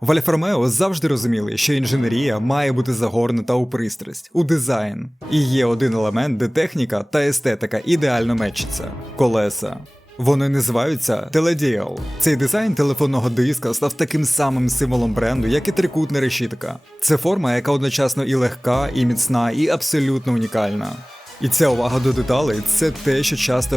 В Альфа Ромео завжди розуміли, що інженерія має бути загорнута у пристрасть, у дизайн. І є один елемент, де техніка та естетика ідеально мечаться колеса. Вони називаються Теледіал. Цей дизайн телефонного диска став таким самим символом бренду, як і трикутна решітка. Це форма, яка одночасно і легка, і міцна, і абсолютно унікальна. І ця увага до деталей це те, що часто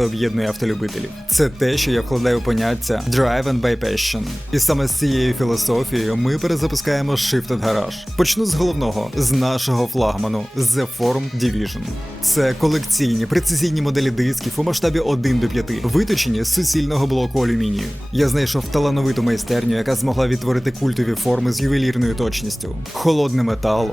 об'єднує автолюбителів. Це те, що я вкладаю поняття and by Passion. І саме з цією філософією ми перезапускаємо Shifted Garage. Почну з головного, з нашого флагману The Form Division. Це колекційні прецизійні моделі дисків у масштабі 1 до 5, виточені з суцільного блоку алюмінію. Я знайшов талановиту майстерню, яка змогла відтворити культові форми з ювелірною точністю, холодний метал,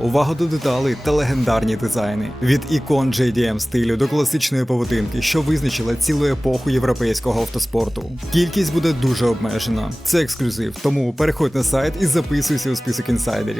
увага до деталей та легендарні дизайни від ікон JDM стилю до класичної павутинки, що визначила цілу епоху європейського автоспорту. Кількість буде дуже обмежена. Це ексклюзив, тому переходь на сайт і записуйся у список інсайдерів.